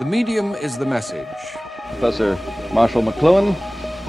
The medium is the message. Professor Marshall McLuhan,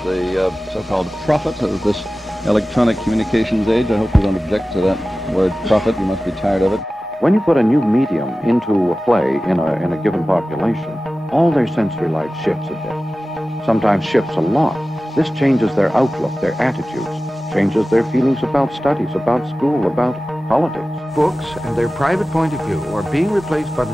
the uh, so-called prophet of this electronic communications age. I hope you don't object to that word prophet. You must be tired of it. When you put a new medium into a play in a, in a given population, all their sensory life shifts a bit. Sometimes shifts a lot. This changes their outlook, their attitudes, changes their feelings about studies, about school, about politics. Books and their private point of view are being replaced by the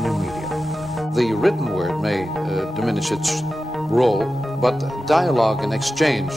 new medium. The written word may uh, diminish its role, but dialogue and exchange,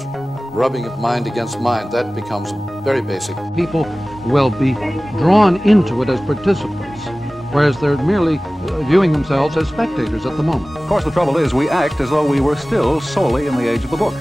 rubbing of mind against mind, that becomes very basic. People will be drawn into it as participants, whereas they're merely uh, viewing themselves as spectators at the moment. Of course, the trouble is we act as though we were still solely in the age of the book.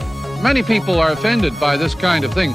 Many people are offended by this kind of thing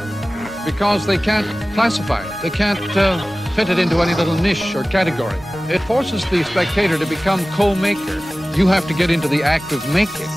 because they can't classify it. They can't uh, fit it into any little niche or category. It forces the spectator to become co-maker. You have to get into the act of making,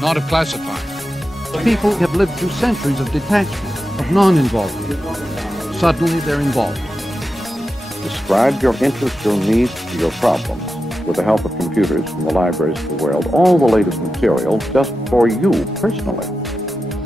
not of classifying. People have lived through centuries of detachment, of non-involvement. Suddenly they're involved. Describe your interests, your needs, your problems with the help of computers from the libraries of the world, all the latest material just for you personally.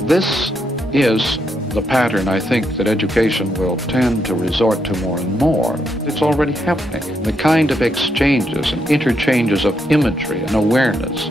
This is the pattern I think that education will tend to resort to more and more. It's already happening. The kind of exchanges and interchanges of imagery and awareness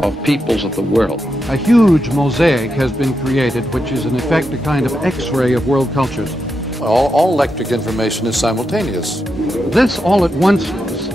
of peoples of the world. A huge mosaic has been created, which is in effect a kind of x-ray of world cultures. All, all electric information is simultaneous. This all at onceness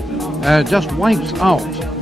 uh, just wipes out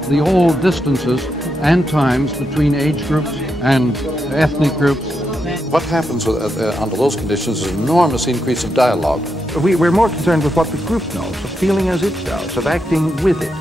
the old distances and times between age groups and ethnic groups. What happens with, uh, uh, under those conditions is an enormous increase of dialogue. We, we're more concerned with what the group knows, of feeling as it does, of acting with it,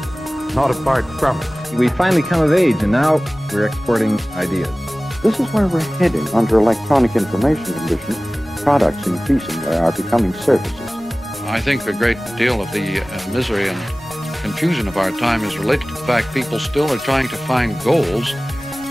not apart from it. We finally come of age, and now we're exporting ideas. This is where we're heading under electronic information conditions. Products increasingly are becoming services. I think a great deal of the uh, misery and confusion of our time is related to the fact people still are trying to find goals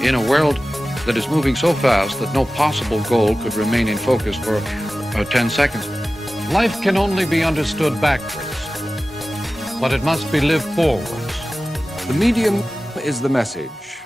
in a world that is moving so fast that no possible goal could remain in focus for uh, 10 seconds. Life can only be understood backwards, but it must be lived forwards. The medium is the message.